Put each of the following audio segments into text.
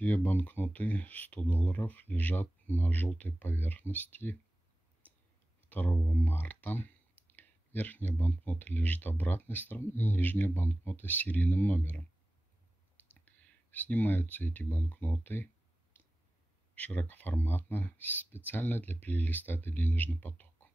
Две банкноты 100 долларов лежат на желтой поверхности 2 марта. Верхняя банкнота лежит обратной стороной, нижняя банкнота с серийным номером. Снимаются эти банкноты широкоформатно, специально для плейлиста «Это денежный поток».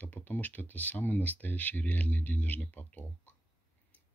Да потому что это самый настоящий реальный денежный поток.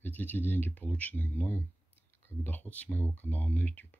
Ведь эти деньги получены мною с моего канала на YouTube.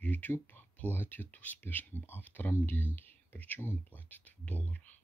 YouTube платит успешным авторам деньги. Причем он платит в долларах.